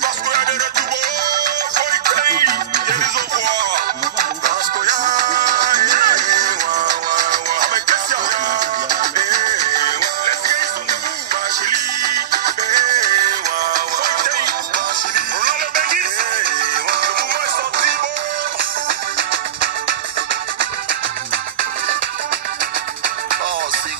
Parce a la dernière du monde, faut.